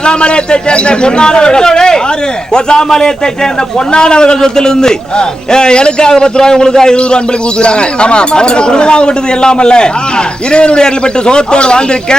கொசாமலயத்தை சேர்ந்த பொன்னானவர்கள் கொசாமலயத்தை சேர்ந்த பொன்னானவர்கள் சொத்திலிருந்து எனக்காக பத்து ரூபாய் உங்களுக்கு இருபது ரூபாய் அன்பளிப்பு கொடுக்குறாங்க. ஆமா அவர்கள் குடும்பமாக விட்டது எல்லாம் அல்ல. இறைவனுடைய அருள் பெற்று சுகத்தோடு வாழ்ந்திருக்க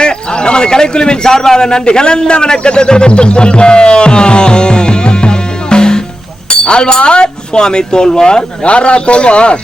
நமது கலைக்குழுவின் சார்பாக நன்றி. கலந்த வணக்கத்தை தெரிவித்துக் கொள்வோம். ஆழ்வார் சுவாமி தோல்வார். யாரா தோல்வார்?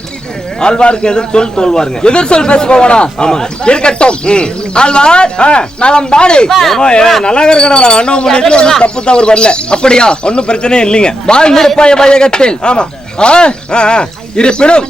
ஆழ்வாருக்கு எதிர் சொல் தோல்வாருங்க. எதிர் சொல் பேச போவனா ஆமாங்க. இருக்கட்டும். ஆழ்வார். நலம் தானே நல்லா இருக்கடா அண்ணன் பண்ணிட்டு ஒன்றும் தப்பு தவறு வரல. அப்படியா? ஒன்றும் பிரச்சனையே இல்லைங்க. வாழ்ந்திருப்பாய பயகத்தில் ஆமா. இருப்பினும்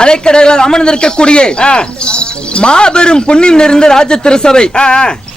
அலைக்கடலில் அமர்ந்திருக்கக்கூடிய மாபெரும் புண்ணியம் நிறைந்த ராஜ திருசபை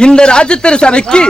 இந்த ராஜ திருசபைக்கு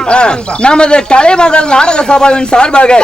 நமது கலைமகள் நாடக சபாவின் சார்பாக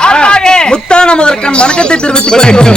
முத்தான முதற்கண் வணக்கத்தை தெரிவித்துக் கொள்கிறோம்.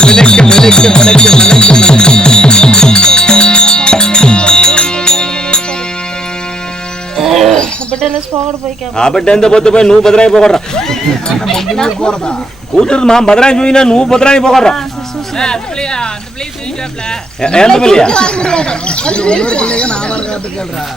బిడ్డలు పోగొడు పోయి కాబట్టి ఎంత పోతే పోయి నువ్వు బదరాయి పోకర్రా కూతురు మా బదరాయి చూయినా నువ్వు బదరాయి పోకర్రా ఎంత పిల్లయా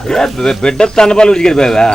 ఏ, బి- బిడ్డ తన్నపాలు విడిచిపోయావా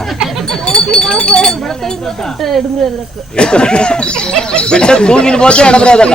బిడ్డ తూగిని పోతే ఎడపరాదట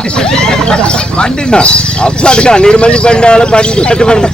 అప్పటికా నిర్మలి పండాలు పండి పట్టి పండు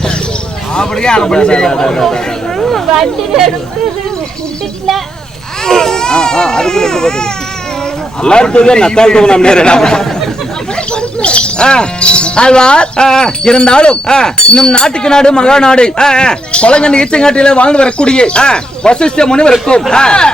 இருந்தாலும் இன்னும் நாட்டுக்கு நாடு மகா நாடு. கொலங்கன் ஈச்சங்காட்டில வாழ்ந்து வரக்கூடிய வசிஷ்ட முனிவருக்கும்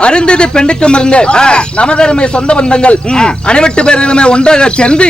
அருந்ததி பெண்டுக்கும் இருந்த நமதருமை சொந்த பந்தங்கள் அனைவட்டு பேர்களுமே ஒன்றாக சேர்ந்து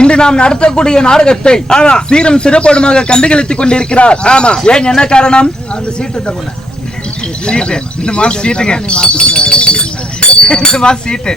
இன்று நாம் நடத்தக்கூடிய நாடகத்தை ஆமா. சீரும் சிறப்போடுமாக கண்டுகளித்துக் கொண்டிருக்கிறார். ஆமா. ஏன் என்ன காரணம்? சீட்டு இந்த மாசம் சீட்டுங்க இந்த மாசம் சீட்டு?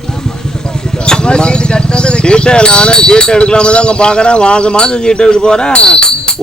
சீட்டை நானும் சீட்டை எடுக்கலாம தான் பாக்குறேன். மாசம் மாசம் சீட்டு எடுக்க போறேன்.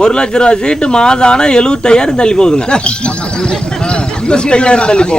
ஒரு லட்ச ரூபாய் சீட்டு மாதம் ஆனா எழுபத்தையாயிரம் தள்ளி போகுதுங்க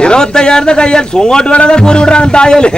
இருபத்தையாயிரம் தான் கையால். சொங்கோட்டு வேலை தான் கூறி விடுறாங்க தாயல்.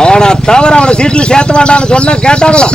அவனை தவிர அவனை சீட்டுல சேர்த்த மாட்டான்னு சொன்னா கேட்டாங்களா?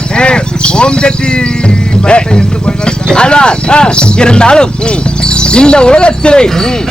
ஓம் சக்தி இருந்தாலும் ம், இந்த உலகத்திலே ம்,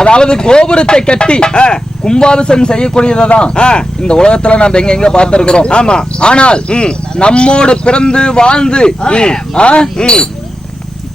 அதாவது கோபுரத்தை கட்டி ஆ, கும்பாபிஷேகம் செய்யக்கூடியதான் ஆ, இந்த உலகத்துல நம்ம எங்க எங்க பார்த்திருக்கிறோம். ஆமா. ஆனால் நம்மோடு பிறந்து வாழ்ந்து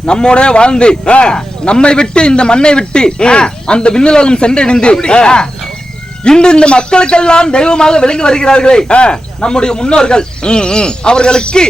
நம்மோட வாழ்ந்து நம்மை விட்டு இந்த மண்ணை விட்டு அந்த விண்ணுலகம் சென்றடைந்து இன்று இந்த மக்களுக்கெல்லாம் தெய்வமாக விளங்கி வருகிறார்களே. நம்முடைய முன்னோர்கள் அவர்களுக்கு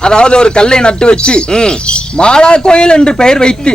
அதாவது ஒரு கல்லை நட்டு வச்சு. மாலா கோயில் என்று பெயர் வைத்து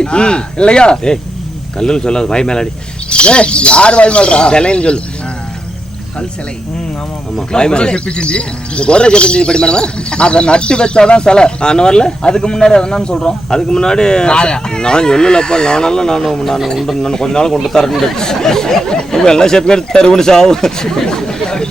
இல்லையா? கல்லுன்னு சொல்லாது வாய் மேலாடி. யார் வாய் மேல்றா சிலைன்னு சொல்லு. கல் சிலை. நட்டு வச்சாதான் சிலை. வரல? அதுக்கு முன்னாடி என்னன்னு சொல்றோம்? அதுக்கு முன்னாடி நான் சொல்லலப்பா நானெல்லாம் நானும் நான் உண்டு நான் கொஞ்ச நாள் கொண்டு தரேன் எல்லாம் செப்பு எடுத்து தருவனு சாவு.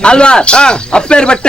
அல்வார் ஆ. அப்பேற்பட்ட.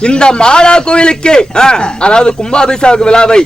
இந்த மாலா கோயிலுக்கு ஆ. அதாவது கும்பாபிஷேக விழாவை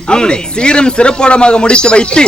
சீரும் சிறப்போடமாக முடித்து வைத்து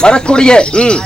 வரக்கூடிய.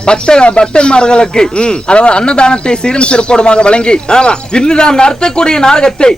பக்த பக்தன்மார்களுக்கு. அதாவது அன்னதானத்தை சீரும் சிறப்போடமாக வழங்கி இன்று நாம் நடத்தக்கூடிய நாடகத்தை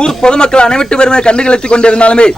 ஊர் பொதுமக்கள் அனைவட்டு பெருமை கண்டுகளித்துக் கொண்டிருந்தாலுமே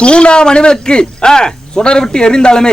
தூணா ஆ சுடர் விட்டு எரிந்தாலுமே.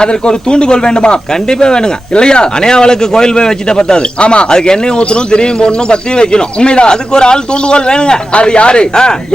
அதற்கு ஒரு தூண்டுகோல் வேண்டுமா? கண்டிப்பா வேணுங்க. இல்லையா? அணையாவளுக்கு கோயில் போய் வச்சுட்டா பத்தாது. ஆமா. அதுக்கு எண்ணெயும் ஊத்தணும் திரும்பி போடணும் பத்தியும் வைக்கணும். உண்மைதான். அதுக்கு ஒரு ஆள் தூண்டுகோல் வேணுங்க. அது யாரு.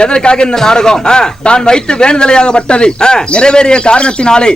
எதற்காக இந்த நாடகம். தான் வைத்து வேண்டுதலையாகப்பட்டது. நிறைவேறிய காரணத்தினாலே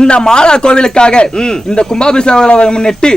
இந்த மாலா கோவிலுக்காக. இந்த கும்பாபிஷேக விழாவை முன்னிட்டு.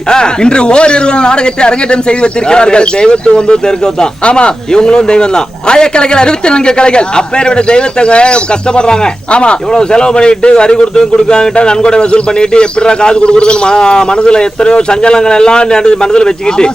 இன்று ஓரிரு நாடகத்தை அரங்கேற்றம் செய்து வைத்திருக்கிறார்கள். தெய்வத்துக்கு வந்து தெருக்கு தான் ஆமா. இவங்களும் தெய்வம் தான் ஆயக்கலைகள் அறுபத்தி நான்கு கலைகள். அப்பேர் விட தெய்வத்தங்க கஷ்டப்படுறாங்க. ஆமா. இவ்வளவு செலவு பண்ணிட்டு வரி கொடுத்து கொடுக்காங்கிட்ட நன்கொடை வசூல் பண்ணிட்டு எப்படிடா காசு கொடுக்குறதுன்னு மனசுல எத்தனையோ சஞ்சலங்கள் எல்லாம் மனசுல வச்சுக்கிட்டு.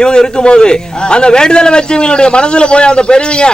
இவங்க இருக்கும்போது அந்த வேண்டுதலை வச்சவங்களுடைய மனசுல போய் அந்த பெருவிங்க.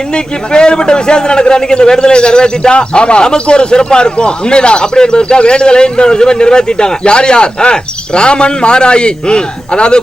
இன்னைக்கு பேர்பட்ட விசேஷம் நடக்கிற அன்னைக்கு இந்த வேண்டுதலை நிறைவேற்றிட்டா. நமக்கு ஒரு சிறப்பா இருக்கும். உண்மைதான். அப்படி என்பதற்காக வேண்டுதலை இந்த வருஷமே நிறைவேற்றிட்டாங்க. யார் யார். ராமன் மாராயி. அதாவது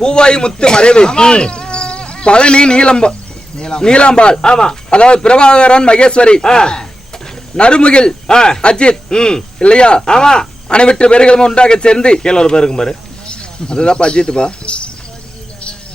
பூவாயி முத்து மறைவு. பழனி நீலம்ப நீலாம்பாள். ஆமா. அதாவது பிரபாகரன் மகேஸ்வரி. நறுமுகில். அஜித். ம். இல்லையா? ஆமா. அனைவற்று பேர்களும் ஒன்றாக சேர்ந்து. கீழே ஒரு பேர் இருக்கும் பாரு. அதுதான் அஜித்பா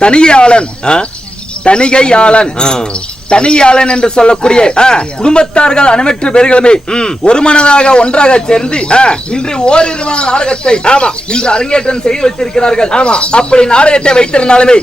தனிகையாளன்? தனிகையாளன். தனியாளன் என்று சொல்லக்கூடிய. குடும்பத்தார்கள் அனைவற்று பேர்களுமே. ஒரு மனதாக ஒன்றாக சேர்ந்து. இன்று ஓரிரு நாடகத்தை. இன்று அரங்கேற்றம் செய்து வைத்திருக்கிறார்கள். அப்படி நாடகத்தை வைத்திருந்தாலுமே.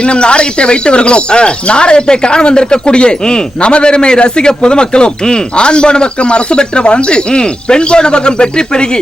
இன்னும் நாடகத்தை வைத்தவர்களும். நாடகத்தை காண வந்திருக்கக்கூடிய. நமதருமை ரசிக பொதுமக்களும். ஆண் போன பக்கம் அரசு பெற்று வாழ்ந்து. பெண் போன பக்கம் பெற்றி பெருகி.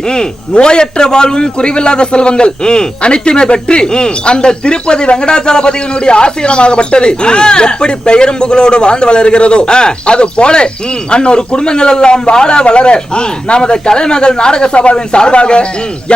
நோயற்ற வாழ்வும் குறைவில்லாத செல்வங்கள். அனைத்துமே பெற்று. அந்த திருப்பதி வெங்கடாச்சலபதியினுடைய ஆசீனமாகப்பட்டது எப்படி பெயரும் புகழோடு வாழ்ந்து வளர்கிறதோ. அது போல. அன்னொரு குடும்பங்கள் எல்லாம் வாழ வளர நமது கலைமகள் நாடக சபாவின் சார்பாக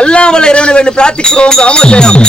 எல்லாம் வல்ல இறைவனை வேண்டி பிரார்த்திக்கிறோம் ராமஜெயம்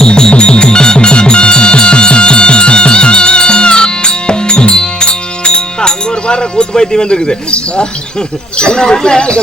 அங்க ஒரு பாரு கூத்து பைத்தியம் வந்திருக்குது.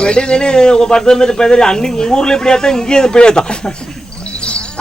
வெடிதுன்னு உங்க படத்துல இருந்துட்டு பேசுறீ அன்னைக்கு உங்க ஊர்ல இப்படி ஏத்தா இங்கேயும் இப்படி ஏத்தான்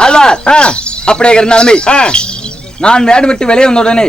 அல்வா அப்படியே இருந்தாலுமே நான் வேடு விட்டு வெளியே வந்த உடனே.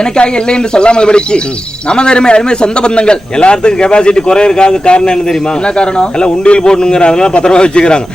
எனக்காக இல்லை என்று சொல்லாமல் படிக்கு நமது அருமை அருமை சொந்த பந்தங்கள். எல்லாத்துக்கும் கெபாசிட்டி குறையிறதுக்காக காரணம் என்ன தெரியுமா? என்ன காரணம்? எல்லாம் உண்டியல் போடணுங்கிற அதெல்லாம் பத்து ரூபா வச்சுக்கிறாங்க.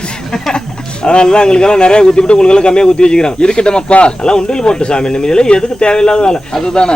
அதனால தான் எங்களுக்கு எல்லாம் நிறைய குத்தி விட்டு உங்களுக்கு கம்மியா குத்தி வச்சுக்கிறாங்க. இருக்கட்டும் அப்பா எல்லாம் உண்டியல் போட்டு சாமி நம்ம இதெல்லாம் எதுக்கு தேவையில்லாத வேலை? அதுதானே.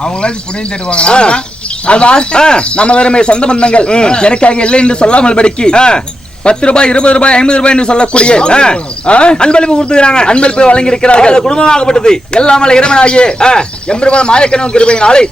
அவங்களாச்சும் புண்ணியம் தருவாங்க ஆ, நாம அல்வா ஆ. நமது அருமை சொந்த பந்தங்கள். எனக்காக இல்லை என்று சொல்லாமல் படிக்கு. பத்து ரூபாய் இருபது ரூபாய் ஐம்பது ரூபாய் என்று சொல்லக்கூடிய? அன்பளிப்பு கொடுத்துக்கிறாங்க அன்பளிப்பு வழங்கியிருக்கிறார்கள் அது குடும்பமாகப்பட்டது எல்லாம் இறைவனாகிய. எம்பெருமான் மாயக்கணவன் கிருபையினாலே.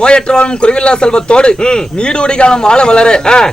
நோயற்ற வாழும் குறைவில்லா செல்வத்தோடு. நீடூடி காலம் வாழ வளர.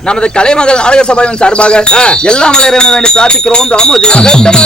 நமது கலைமகள் நாடக சபையின் சார்பாக. எல்லாம் இறைவனை வேண்டி பிரார்த்திக்கிறோம் ராமோஜி அகட்டமா,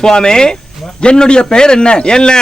சுவாமி. என்னுடைய பெயர் என்ன? என்ன?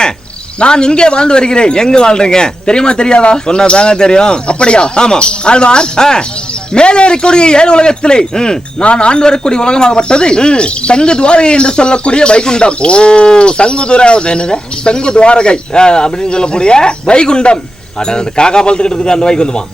நான் இங்கே வாழ்ந்து வருகிறேன். எங்க வாழ்றீங்க? தெரியுமா தெரியாதா? சொன்னா தாங்க தெரியும். அப்படியா? ஆமா. ஆழ்வார் மேலே இருக்கக்கூடிய ஏழு உலகத்திலே நான் ஆண்டு வரக்கூடிய உலகமாகப்பட்டது. சங்கு துவாரகை என்று சொல்லக்கூடிய வைகுண்டம். ஓ சங்குதுரா என்னது? சங்கு துவாரகை. அப்படின்னு சொல்லக்கூடிய வைகுண்டம். காக்கா பழத்துக்கிட்டு இருக்குது அந்த வந்துமா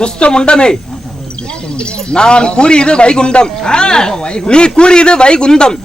துஷ்ட முண்டமே நான் கூறியது வைகுண்டம். நீ கூறியது வைகுந்தம்.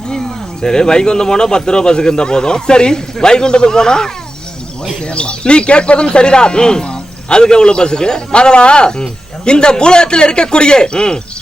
சரி வைகுண்டம் போனா பத்து ரூபா பஸ்ஸுக்கு இருந்தா போதும். சரி. வைகுண்டத்துக்கு போனா? நீ கேட்பதும் சரிதான். அதுக்கு எவ்வளவு பஸ்ஸுக்கு மாதவா இந்த பூலகத்தில் இருக்கக்கூடிய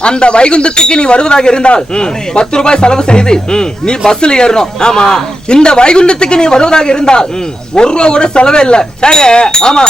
அந்த வைகுந்தத்துக்கு நீ வருவதாக இருந்தால் பத்து ரூபாய் செலவு செய்து. நீ பஸ்ல ஏறணும். ஆமா. இந்த வைகுண்டத்துக்கு நீ வருவதாக இருந்தால் ஒரு ரூபா கூட செலவே இல்ல. சரி. ஆமா.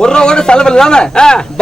ஒரு ரூபா கூட செலவு இல்லாம.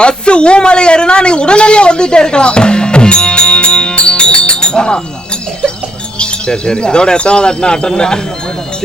பஸ் ஊமலை ஏறினா நீ உடனடியா வந்துட்டே இருக்கலாம். ஆமா. சரி சரி. இதோட எத்தனாவது அட்டனா அட்டன்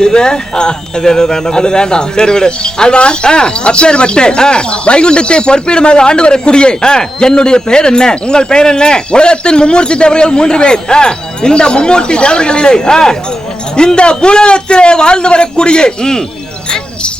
இது? அது வேண்டாம். சரி விடு. அல்வா? அப்பேற்பட்டு வைகுண்டத்தை பொறுப்பீடமாக ஆண்டு வரக்கூடிய. என்னுடைய பெயர் என்ன? உங்கள் பெயர் என்ன? உலகத்தின் மும்மூர்த்தி தேவர்கள் மூன்று பேர். இந்த மும்மூர்த்தி தேவர்களிலே இந்த பூலகத்திலே வாழ்ந்து வரக்கூடிய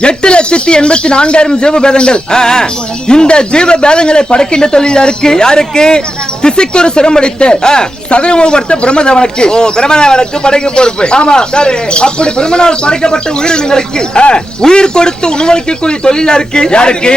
எட்டு லட்சத்தி எண்பத்தி நான்காயிரம் ஜீவ பேதங்கள். இந்த ஜீவ பேதங்களை படைக்கின்ற தொழில் யாருக்கு? யாருக்கு? திசைக்கு ஒரு சிரம் படைத்த ஆ. சகரமுகப்படுத்த பிரம்மதேவனுக்கு. ஓ பிரமதேவனுக்கு படைக்க பொறுப்பு. ஆமா. சரி. அப்படி பிரம்மனால் படைக்கப்பட்ட உயிரினங்களுக்கு. உயிர் கொடுத்து உணவளிக்கக்கூடிய தொழில் யாருக்கு? யாருக்கு?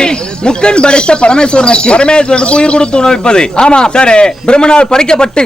முக்கன் படைத்த பரமேஸ்வரனுக்கு. பரமேஸ்வரனுக்கு உயிர் கொடுத்து உணவிப்பது ஆமா. சரி. பிரம்மனால் படைக்கப்பட்டு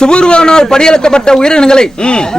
சுபூர்வனால் படியளக்கப்பட்ட உயிரினங்களை.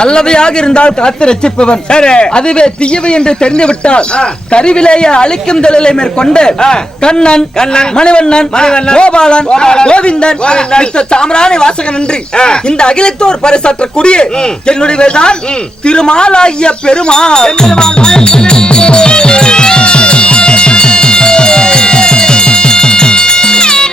நல்லவையாக இருந்தால் காத்து ரட்சிப்பவன். சரி. அதுவே தீயவை என்று தெரிந்து விட்டால். கருவிலேயே அழிக்கும் தொழிலை மேற்கொண்டு. கண்ணன் கண்ணன், மணிவண்ணன் கோபாலன் கோவிந்தன் சாம்ராணி வாசகன் என்று. இந்த அகிலத்தோர் பரிசாற்றக்கூடிய ம். என்னுடைய தான். திருமாலாகிய பெருமாள்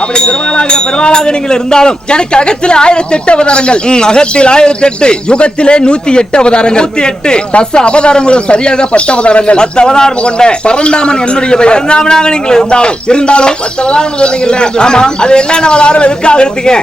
அப்படி பெருமாளாக பெருமாளாக நீங்கள் இருந்தாலும் எனக்கு அகத்தில் ஆயிரத்தி எட்டு அவதாரங்கள் அகத்தில் ஆயிரத்தி எட்டு யுகத்திலே நூத்தி எட்டு அவதாரங்கள். நூத்தி எட்டு தச அவதாரங்களும் சரியாக பத்து அவதாரங்கள். பத்து அவதாரம் கொண்ட பரந்தாமன் என்னுடைய பெயர். பரிணாமனாக நீங்கள் இருந்தாலும் இருந்தாலும் பத்து அவதாரம் சொன்னீங்கல்ல ஆமா. அது என்னென்ன அவதாரம் எதுக்காக எடுத்தீங்க?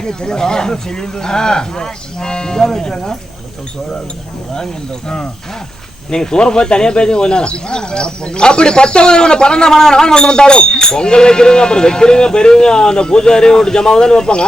நீங்க தூரம் போய் தனியா நேரம். அப்படி பத்து அவதாரம் பரந்தாமனா நான் வந்து வந்தாலும் பொங்கல் வைக்கிறீங்க அப்புறம் வைக்கிறீங்க பெரியவங்க அந்த பூஜாரி ஒரு ஜமாவை தானே வைப்பாங்க.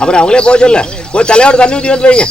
அப்புறம் அவங்களே போக சொல்ல. போய் தலையோட தண்ணி ஊற்றி வந்து வைங்க.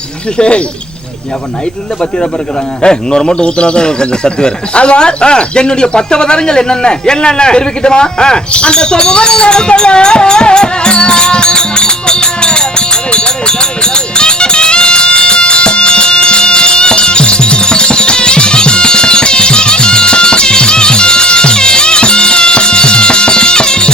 இன்னொரு மட்டும் ஊத்துனா தான் கொஞ்சம் சத்து ஆ. என்னுடைய பத்து அவதாரங்கள் என்னென்ன? என்னென்ன? தெரிவிக்கிட்டமா. அந்த சொபவன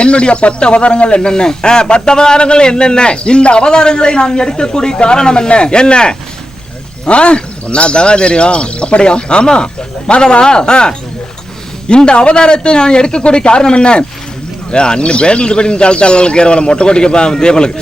என்னுடைய பத்து அவதாரங்கள் என்னென்ன? பத்து அவதாரங்கள் என்னென்ன? இந்த அவதாரங்களை நான் எடுக்கக்கூடிய காரணம் என்ன? என்ன? சொன்னா தெரியும். அப்படியா? ஆமா. மாதவா? இந்த அவதாரத்தை நான் எடுக்கக்கூடிய காரணம் என்ன? அన్ని పేర్లు పెట్టిన తలతాళ్ళకి వాళ్ళ மொட்டை దీపాలకి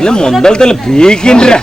ఇలా ముందల తల పీకిండ్రా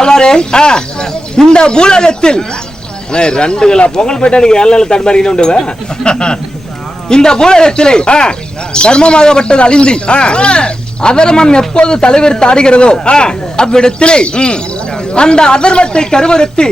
అలారే இந்த பூலகத்தில் அண்ணா, ரெண்டு கிலோ. பொங்கல் போயிட்டு ஏழு நாள் உண்டுவ. இந்த பூலகத்திலே ஆ தர்மமாகப்பட்டது அழிந்து அதர்மம் எப்போது தலைவிரித்து ஆடுகிறதோ ஆ அவ்விடத்திலே அந்த அதர்மத்தை கருவறுத்து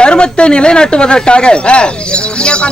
தர்மத்தை நிலைநாட்டுவதற்காக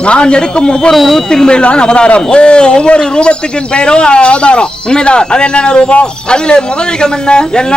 நான் எடுக்கும் ஒவ்வொரு உருவத்தின் மேலான அவதாரம். ஓ ஒவ்வொரு ரூபத்துக்கு பெயரும் அவதாரம். உண்மைதான். அது என்னென்ன ரூபம்? அதிலே முதல் யுகம் என்ன? என்ன?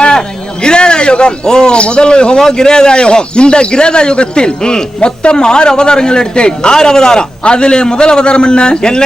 கிரேத யுகம் ஓ முதல் யுகமோ கிரேதா யுகம் இந்த கிரேத யுகத்தில் ம். மொத்தம் ஆறு அவதாரங்கள் எடுத்தேன். ஆறு அவதாரம். அதிலே முதல் அவதாரம் என்ன? என்ன?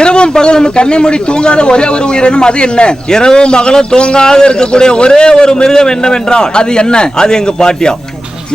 இரவும் பகலும் கண்ணை மூடி தூங்காத ஒரே ஒரு உயிரினம் அது என்ன? இரவும் பகலும் தூங்காது இருக்கக்கூடிய ஒரே ஒரு மிருகம் என்னவென்றால்? அது என்ன? அது எங்க பாட்டியா?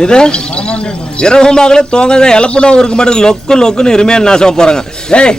இது? இரவும் பகலும் தூங்காத இழப்புனவங்க இருக்க மாட்டேங்குது லொக்கு லொக்குன்னு இருமையா நாசமா போறாங்க. ஏய்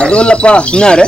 அதுவும் இல்லப்பா. என்னாரு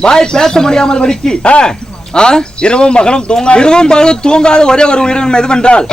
வாய் பேச முடியாமல் வலிக்கு? இரவும் பகலும் தூங்காது. இரவும் பகலும் தூங்காத ஒரே ஒரு உயிரினம் எதுவென்றால்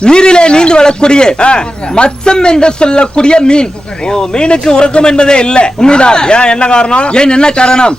நீரிலே நீந்து வரக்கூடிய ஆ. மச்சம் என்று சொல்லக்கூடிய மீன். ஓ மீனுக்கு உறக்கம் என்பதே இல்ல. உண்மைதான். ஏன் என்ன காரணம்? ஏன் என்ன காரணம்?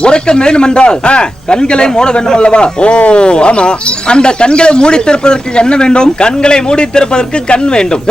உறக்கம் வேண்டும் என்றால். கண்களை மூட வேண்டும் அல்லவா ஓ ஆமா. அந்த கண்களை மூடி திறப்பதற்கு என்ன வேண்டும்? கண்களை மூடி திறப்பதற்கு கண் வேண்டும்.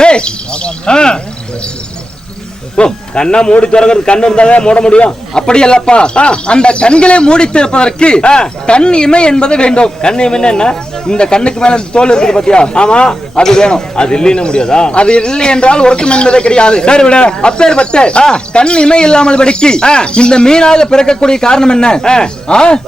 கண்ணை மூடி திறக்கிறது கண் இருந்தாதான் மூட முடியும். அப்படி அல்லப்பா. அந்த கண்களை மூடி திறப்பதற்கு. கண் இமை என்பது வேண்டும். கண் இமைன்னா என்ன? இந்த கண்ணுக்கு மேல இந்த தோல் இருக்குது பாத்தியா? ஆமா. அது வேணும். அது இல்லைன்னு முடியாதா? அது இல்லை என்றால் உறக்கம் என்பதே கிடையாது. சரி விட. அப்பேற்பட்ட ஆ. கண் இமை இல்லாமல் படிக்கு. இந்த மீனாக பிறக்கக்கூடிய காரணம் என்ன?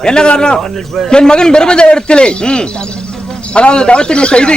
என்ன காரணம்? என் மகன் பிரம்மதேவத்திலே ம். அதாவது தவத்தினை செய்து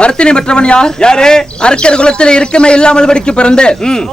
வர்த்தினை பெற்றவன் யார்? யாரு? அரக்கர் குலத்திலே இருக்கமே இல்லாமல் படிக்க பிறந்த.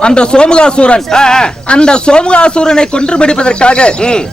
அந்த சோமுகாசூரன். அந்த சோமுகாசூரனை கொன்று பிடிப்பதற்காக.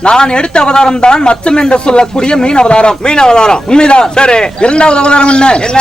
நான் எடுத்த அவதாரம் தான் மச்சம் என்று சொல்லக்கூடிய மீன் அவதாரம். மீன் அவதாரம். உண்மைதான். சரி. இரண்டாவது அவதாரம் என்ன? என்ன?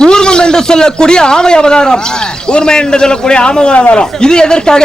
கூர்மம் என்று சொல்லக்கூடிய ஆமை அவதாரம். கூர்மை என்று சொல்லக்கூடிய ஆமக அவதாரம். இது எதற்காக.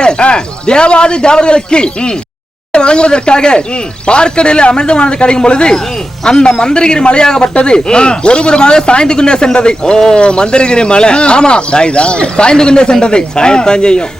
தேவாதி தேவர்களுக்கு ம். பார்க்கடலில் அமிர்தமானது கிடைக்கும் பொழுது அந்த மந்திரகிரி மலையாகப்பட்டது ஒருபுறமாக சாய்ந்து கொண்டே சென்றது. ஓ மந்திரகிரி மலை. ஆமா. சாய்ந்து கொண்டே சென்றது. சாயத்தான் செய்யும்.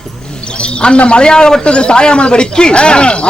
அந்த மலையாகப்பட்டது சாயாமல் படிக்கு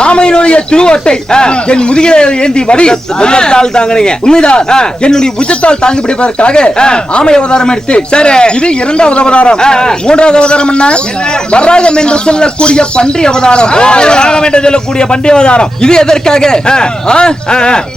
ஆமையினுடைய திருவோட்டை. என் முதுகில ஏந்தி வடி. புல்லத்தால் தாங்குறீங்க உண்மைதான். என்னுடைய புஜத்தால் தாங்கி பிடிப்பதற்காக ஆமை அவதாரம் எடுத்து சரி. இது இரண்டாவது அவதாரம். மூன்றாவது அவதாரம் என்ன? வராகம் என்று சொல்லக்கூடிய பன்றி அவதாரம். ஓ, ராகம் என்று சொல்லக்கூடிய பண்டி அவதாரம். இது எதற்காக.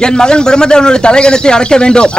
என் மகன் பிரம்மதேவனுடைய தலைகணத்தை அடக்க வேண்டும்.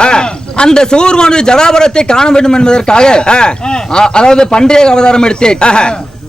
அந்த சூர்மானுடைய ஜடாபரத்தை காண வேண்டும் என்பதற்காக அதாவது பண்டைய அவதாரம் எடுத்தேன்.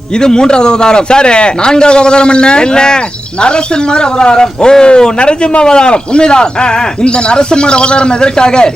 இது மூன்றாவது அவதாரம். சரி. நான்காவது அவதாரம் என்ன? என்ன? நரசிம்மர் அவதாரம். ஓ நரசிம்ம அவதாரம். உண்மைதான். இந்த நரசிம்மர் அவதாரம் எதற்காக?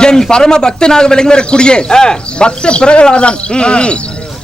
என் பரம பக்தனாக விளங்கி வரக்கூடிய. பக்த பிரகலாதன்.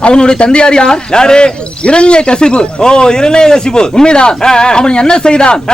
அவனுடைய தந்தையார் யார்? யாரு? இரண்ய கசிபு. ஓ இருநயகசிபு உண்மைதான். ஆ, ஆ. அவன் என்ன செய்தான்?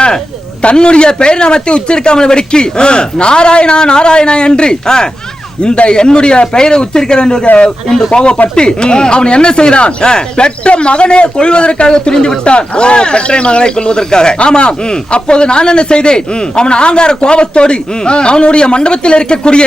தன்னுடைய பெயர் நாமத்தை உச்சரிக்காமல் வெடிக்கி. நாராயணா நாராயணா என்று. இந்த என்னுடைய பெயரை உச்சரிக்க வேண்டும் என்று கோபப்பட்டு அவன் என்ன செய்தான். பெற்ற மகனே கொள்வதற்காக துணிந்து விட்டான். பெற்றை மகளை கொள்வதற்காக ஆமாம் ம். அப்போது நான் என்ன செய்தேன். அவன் ஆங்கார கோபத்தோடு அவனுடைய மண்டபத்தில் இருக்கக்கூடிய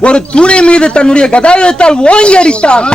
ஒரு தூணை மீது தன்னுடைய கதாயுதத்தால் ஓங்கி அடித்தான்.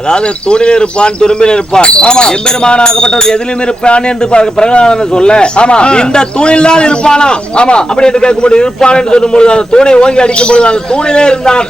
அதாவது தூணில் இருப்பான் துரும்பில் இருப்பான் ஆமா. எம்பெருமானாகப்பட்டது எதிலும் இருப்பான் என்று பிரகலாதன் சொல்ல ஆமா. இந்த தூணில் தான் இருப்பானா ஆமா அப்படி என்று கேட்கும்போது இருப்பான் என்று சொல்லும் பொழுது அந்த தூணை ஓங்கி அடிக்கும் பொழுது அந்த தூணிலே இருந்தான்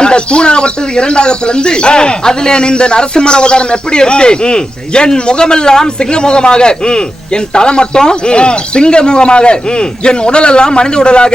அந்த தூணாகப்பட்டது இரண்டாக பிளந்து. அதிலே இந்த நரசிம்மர் அவதாரம் எப்படி எடுத்து. என் முகமெல்லாம் சிங்க முகமாக. என் தலை மட்டும் சிங்க முகமாக. என் உடலெல்லாம் மனித உடலாக.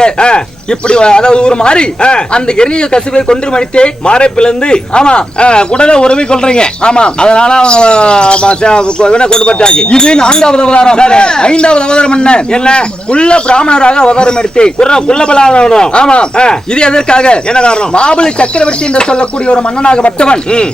இப்படி அதாவது ஒரு மாதிரி. அந்த எரிய கசிவை கொன்று மடித்தேன். மாரை பிளந்து ஆமா. ஆ, குடலை உறவி கொள்றீங்க. ஆமா. அதனால அவங்க கொண்டு போட்டாச்சு இது நான்காவது அவதாரம். ஐந்தாவது அவதாரம் என்ன? என்ன? குள்ள பிராமணராக அவதாரம் எடுத்தேன். குர்ர குள்ளபலாதவனும் ஆமா. இது எதற்காக? என்ன காரணம்? மாபலி சக்கரவர்த்தி என்று சொல்லக்கூடிய ஒரு மன்னனாகப்பட்டவன் ம்.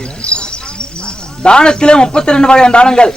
தானத்திலே முப்பத்தி ரெண்டு வகையான தானங்கள்.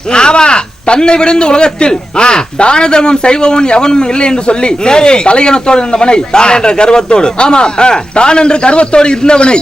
தன்னை விடுந்து உலகத்தில் தான தர்மம் செய்பவன் எவனும் இல்லை என்று சொல்லி தலையணத்தோடு இருந்தவனை தான் என்ற கர்வத்தோடு. ஆமா. தான் என்று கர்வத்தோடு இருந்தவனை.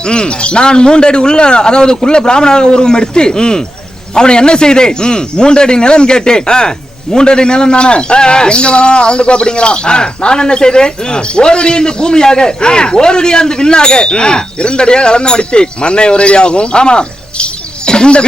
நான் மூன்றடி உள்ள அதாவது குள்ள பிராமணராக உருவம் எடுத்து. அவனை என்ன செய்தேன். மூன்றடி நிலம் கேட்டேன். மூன்றடி நிலம் தானே. எங்க வேணாலும் அளந்துக்கோ அப்படிங்கிறான். நான் என்ன செய்தேன்? ஓரடி இந்த பூமியாக ஓரடி அந்த விண்ணாக இரண்டடியாக அளந்து மடித்தேன். மண்ணை ஒரேடியாகும் ஆமா. இந்த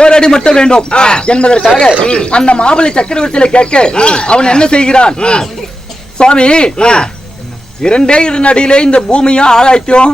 ஓரடி மட்டும் வேண்டும். என்பதற்காக அந்த மாபலி சக்கரவர்த்தியில கேட்க அவன் என்ன செய்கிறான்? சுவாமி இரண்டே இரண்டு அடியிலே இந்த பூமியும் ஆகாயத்தையும்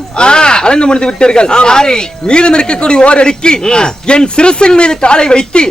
அளந்து முடித்து விட்டீர்கள் மீதம் இருக்கக்கூடிய ஓரடிக்கு என் சிறுசின் மீது காலை வைத்து.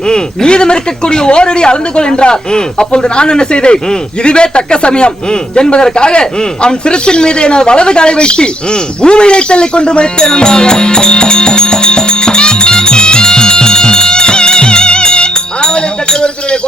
மீதம் இருக்கக்கூடிய ஓரடி அளந்து கொள் என்றார். அப்பொழுது நான் என்ன செய்தேன். இதுவே தக்க சமயம். என்பதற்காக. அவன் சிறுசின் மீது எனது வலது காலை வைத்து. பூமியை தள்ளி கொண்டு மறித்தேன்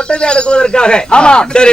சக்கரவர்த்தியுடைய கொட்டதை அடக்குவதற்காக. ஆமா. சரி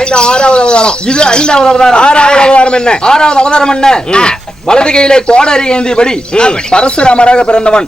ஐந்து ஆறாவது அவதாரம். இது ஐந்தாவது அவதாரம். ஆறாவது அவதாரம் என்ன? ஆறாவது அவதாரம் என்ன? வலது கையிலே கோடரி ஏந்தியபடி பரசுராமராக பிறந்தவன்.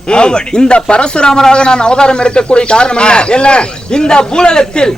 இந்த பரசுராமராக நான் அவதாரம் எடுக்கக்கூடிய காரணம் என்ன? இந்த பூலகத்தில்.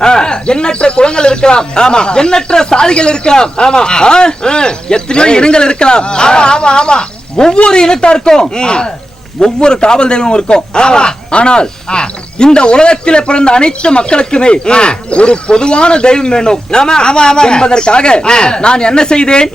எண்ணற்ற குளங்கள் இருக்கலாம். ஆமா. எண்ணற்ற சாதிகள் இருக்கலாம். ஆமா. எத்தனையோ இனங்கள் இருக்கலாம். ஆமா ஆமா ஆமா. ஒவ்வொரு இனத்தாருக்கும் ஒவ்வொரு காவல் தெய்வம் இருக்கும். ஆனால் இந்த உலகத்திலே பிறந்த அனைத்து மக்களுக்குமே ஒரு பொதுவான தெய்வம் ஆமா என்பதற்காக நான் என்ன செய்தேன்?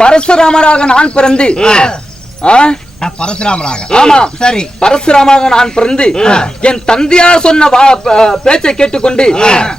பரசுராமராக நான் பிறந்து? பரசுராமராக. நான் பிறந்து என் தந்தையார் சொன்ன பேச்சை கேட்டுக்கொண்டு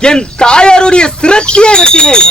என் தாயாருடைய சிரத்தியை வெட்டினேன்.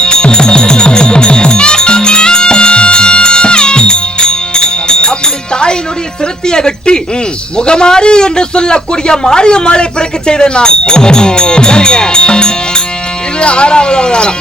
தாயினுடைய சிரத்தியை வெட்டி ம். முகமாரி என்று சொல்லக்கூடிய மாரியம்மாளை பிறக்க செய்த நான்.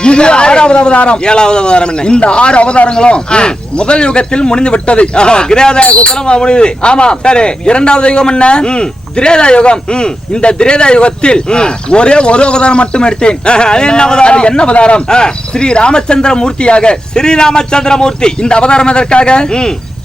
இது ஆறாவது அவதாரம். ஏழாவது அவதாரம் என்ன? இந்த ஆறு அவதாரங்களும் முதல் யுகத்தில் முடிந்து விட்டது. முடியுது. ஆமா. சரி. இரண்டாவது யுகம் என்ன. திரேதா யுகம். இந்த திரேதா யுகத்தில் ஒரே ஒரு அவதாரம் மட்டும் எடுத்தேன். என்ன அவதாரம்? என்ன அவதாரம்? ஆ. ஸ்ரீ ராமச்சந்திர மூர்த்தியாக ஸ்ரீராமச்சந்திரமூர்த்தி இந்த அவதாரம் எதற்காக?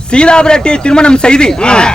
ம். சீதா பிராட்டியை திருமணம் செய்து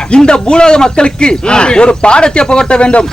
இந்த பூலோக மக்களுக்கு ஒரு பாடத்தை புகட்ட வேண்டும்.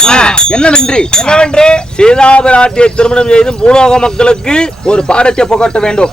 என்னவென்று? என்னவென்று? சீதாபிராட்டியை திருமணம் செய்து பூலோக மக்களுக்கு ஒரு பாடத்தை புகட்ட வேண்டும்.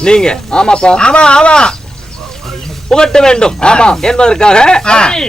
நீங்க. ஆமாப்பா. ஆமா ஆமா. புகட்ட வேண்டும். ஆமா. என்பதற்காக.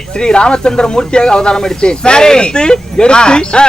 ஸ்ரீ ராமச்சந்திர மூர்த்தியாக அவதாரம் எடுத்தேன் எடுத்து எடுத்து ஆ,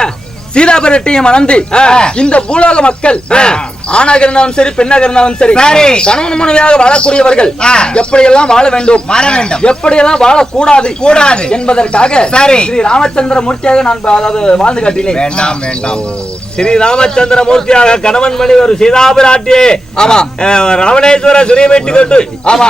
சீதா பிராட்டியை மணந்து. இந்த பூலோக மக்கள் ஆணாக இருந்தாலும் சரி பெண்ணாக இருந்தாலும் சரி. கணவன் மனைவியாக வாழக்கூடியவர்கள். எப்படியெல்லாம் வாழ வேண்டும்? எப்படியெல்லாம் வாழக்கூடாது? கூடாது. என்பதற்காக. ஸ்ரீ ராமச்சந்திர மூர்த்தியாக நான் அதாவது வாழ்ந்து காட்டினேன். வேண்டாம் வேண்டாம். ஸ்ரீ ராமச்சந்திரமூர்த்தியாக கணவன் மணி ஒரு சீதாபிராட்டியே ஆமா. அஹ், ராவணேஸ்வர சுரிய வெட்டி கொண்டு ஆமா.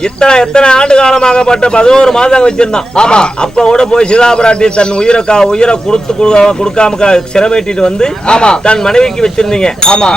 இத்தனை எத்தனை ஆண்டு காலமாகப்பட்ட பதினோரு மாதம் வச்சிருந்தான். ஆமா. அப்ப கூட போய் சீதாபிராட்டி தன் உயிரை கா- உயிரை கொடுத்து கொடுக்காம- சிரமேட்டிட்டு வந்து ஆமா. தன் மனைவிக்கு வச்சிருந்தீங்க. ஆமா.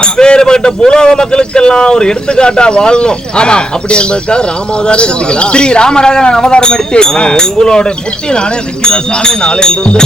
அப்பேற்பட்ட பூலோக மக்களுக்கெல்லாம் ஒரு எடுத்துக்காட்டா வாழணும். ஆமா. அப்படி என்பதற்காக ராமாவதாரம் எடுத்துக்கலாம் ஸ்ரீ ராமராக நான் அவதாரம் எடுத்தேன் ஆனா உங்களோட புத்தி நானே நிக்கிற சாமி நாளையில இருந்து.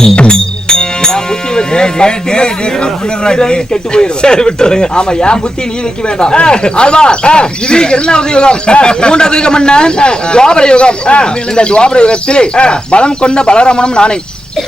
பலம் கொண்ட பலராமனும் நானே.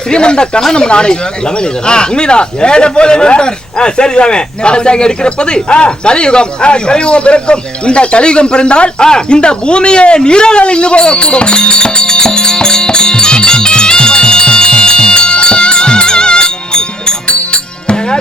ஸ்ரீமந்த கண்ணனும் நானே. உண்மைதான். ஏழை போல நின்றார். ஆ, சரி. சாமி. கடைசியாக எடுக்கிறப்பது கலியுகம். கலியுகம் பிறக்கும். இந்த கலியுகம் பிறந்தால் இந்த பூமியே நீரால் அழிந்து போகக்கூடும்.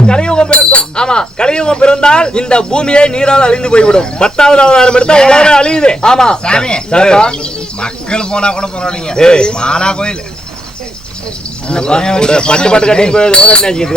கலியுகம் பிறக்கும். ஆமா. கலியுகம் பிறந்தால் இந்த பூமியே நீரால் அழிந்து போய்விடும். பத்தாவது அவதாரம் எடுத்தா உலகமே அழியுது. ஆமா. மக்கள் போனா கூட பரவாயில்லைங்க. ஏய். மானா கோயில். ஒரு பச்சை பட்டு கட்டிட்டு போய் எவ்வளவு நினைச்சிட்டு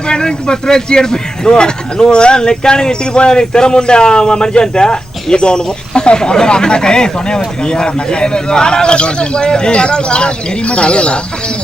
పేడ నీకు బతులు వచ్చి నువ్వు నువ్వు లెక్కానికి ఇంటికి పోయా నీకు తిరం ఉండే మనిషి అంతే ఈ దోణము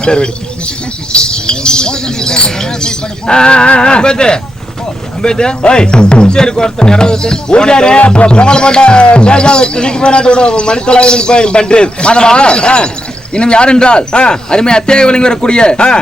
సరే అంబేదే అంబేదే పూజారి కొరత నెరవేరుతుంది పూజారి పొమ్మల పంట దేశం ఇటు నిలిగిపోయినట్టు మణితలాగా నిలిపోయి బండి இன்னும் யார் என்றால். அருமை அத்தியாக வழங்கி வரக்கூடிய.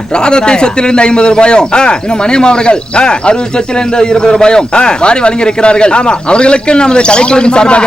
ராதத்தை சொத்திலிருந்து ஐம்பது ரூபாயும். இன்னும் மணியம் அவர்கள். அறுபது சொத்திலிருந்து இருபது ரூபாயும். வாரி வழங்கி இருக்கிறார்கள் ஆமா. அவர்களுக்கு நமது கலைக்குழுவின் சார்பாக.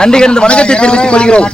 நன்றி கலந்து வணக்கத்தை தெரிவித்துக் கொள்கிறோம்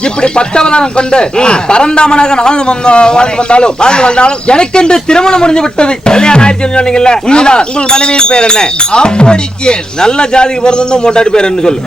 இப்படி பத்தவதானம் கொண்டு பரந்தாமனாக வந்த- வாழ்ந்து வந்தாலும் வாழ்ந்து வந்தாலும் எனக்கென்று திருமணம் முடிஞ்சு விட்டது. கல்யாணம் ஆயிடுச்சுன்னு சொன்னீங்கல்ல? உண்மைதான். உங்கள் மனைவியின் பேர் என்ன? நல்ல ஜாதிக்கு பிறந்திருந்தும் மொட்டாடி பேர் என்ன சொல்லு?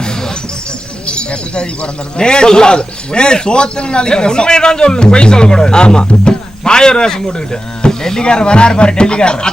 சொல்லாது. உண்மைதான் சொல்லணும் பொய் சொல்லக்கூடாது. ஆமா. மாயர் வேஷம் போட்டுக்கிட்டு. டெல்லிக்காரர் வராரு பாரு டெல்லிக்காரர்.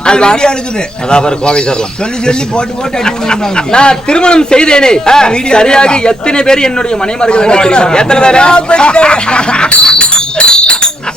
அதான் பாரு கோவை சார்லாம் சொல்லி சொல்லி போட்டு போட்டு அடி விடுறாங்க. நான் திருமணம் செய்தேனே. சரியாக எத்தனை பேர் என்னுடைய மனைமர்கள். எத்தனை பேரு?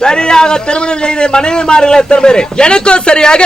சரியாக திருமணம் செய்த மனைவிமார்கள் எத்தனை பேரு? எனக்கோ சரியாக.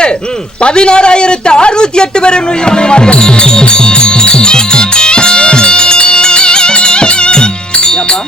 பதினாறாயிரத்து அறுநூத்தி எட்டு பேர் என்னுடைய மனைவிமார்கள்.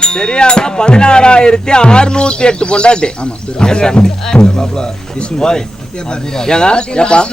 சரியாக பதினாறாயிரத்தி அறுநூத்தி எட்டு பொண்டாட்டி.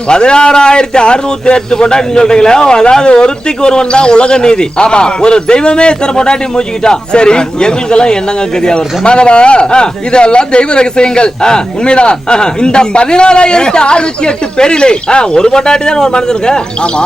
பதினாறாயிரத்தி அறுநூத்தி எட்டு பொண்டாட்டின்னு சொல்றீங்களே அதாவது ஒருத்திக்கு ஒருவன் தான் உலக நீதி. ஆமா. ஒரு தெய்வமே இத்தனை பொண்டாட்டி மூச்சுக்கிட்டான் சரி எங்களுக்கெல்லாம் என்னங்க கதியா வருது மாதவா ஆ. இதெல்லாம் தெய்வ ரகசியங்கள். உண்மைதான். இந்த பதினாலாயிரத்தி அறுநூத்தி எட்டு பேரிலே. ஒரு பொண்டாட்டி தான் ஒரு மனுஷனுக்கு? ஆமா.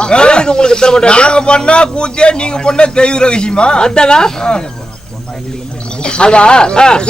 உங்களுக்கு இத்தனை பொண்டாட்டி? நாங்க பண்ணா கூத்தியா நீங்க பண்ணா தெய்வ ரகசியமா.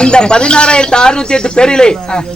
இந்த பதினாறாயிரத்தி அறுநூத்தி எட்டு பேரிலே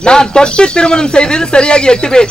நான் தொட்டு திருமணம் செய்தது சரியாக எட்டு பேர்.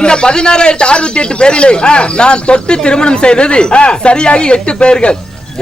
இந்த பதினாறாயிரத்தி அறுநூத்தி எட்டு பேரிலே நான் தொட்டு திருமணம் செய்தது. சரியாக எட்டு பேர்கள்.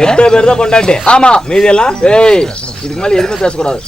எட்டு பேர் தான் பொண்டாட்டி? ஆமா. மீதி எல்லாம் ஏய் இதுக்கு மேல எதுவுமே பேசக்கூடாது.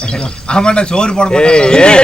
அவன சோறு போட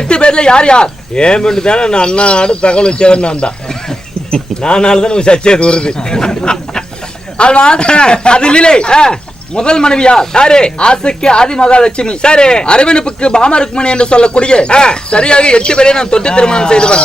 எட்டு பேர்ல யார் யார்? ஏன் பண்ணி தானே நான் அண்ணா ஆடு தகவல் வச்சவன் நான் தான். நான் நாள் தான் சச்சேது வருது அல்வா அதிலே முதல் மனைவியா யாரு? ஆசைக்கு ஆதி மகாலட்சுமி சரி. அரவணைப்புக்கு பாம ருக்மணி என்று சொல்லக்கூடிய. சரியாக எட்டு பேரை நான் தொட்டு திருமணம் செய்தவன்.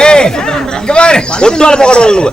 ஏய் இங்க பாரு. ஒட்டு வள போகணும்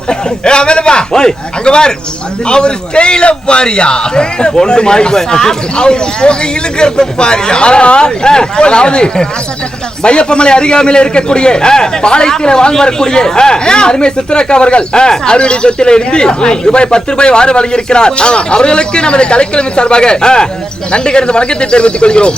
ஏய் அமேதப்பா. ஓய் அங்க பாரு. அவர் ஸ்டைல பாரியா பொண்டு மாறி போய். அவர் போக இழுக்கிறத பாரியா அல்வா, அதாவது பையப்பமலை அருகாமையில இருக்கக்கூடிய பாளையத்தில வாங்கி வரக்கூடிய அருமை சித்திரக்கா அவர்கள் அவருடைய சொத்தில இருந்து ரூபாய் பத்து ரூபாய் வாரி வழங்கியிருக்கிறார். அவர்களுக்கு நமது கலைக்கிழமை சார்பாக நன்றி கருந்த வணக்கத்தை தெரிவித்துக் கொள்கிறோம்.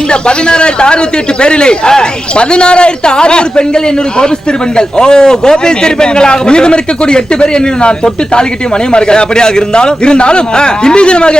இந்த பதினாறாயிரத்தி அறுபத்தி எட்டு பேரிலே பதினாறாயிரத்தி அறுநூறு பெண்கள் என்னுடைய கோபிஸ்திரி பெண்கள். ஓ கோபி திருப்பெண்களாக மீதம் இருக்கக்கூடிய எட்டு பேர் என்னை நான் தொட்டு தாலி கட்டிய மனைவிமார்கள். அப்படியாக இருந்தாலும் இருந்தாலும் இன்றைய தினமாக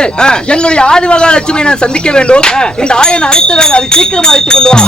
என்னுடைய ஆதிமகா லட்சுமியை நான் சந்திக்க வேண்டும். இந்த ஆயன் அழைத்ததாக அதை சீக்கிரம் அழைத்துக் கொண்டு வா.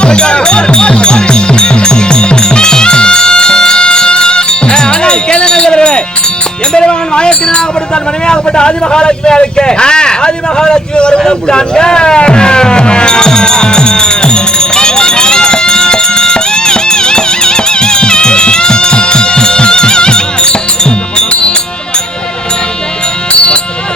கேளுங்களே எம்பெருமான் மாயத்தினாகப்பட்டு தன் மனைவியாகப்பட்ட ஆதி மகாலட்சுமி அழைக்க ஆதி மகாலட்சுமி வருவதும் காண்க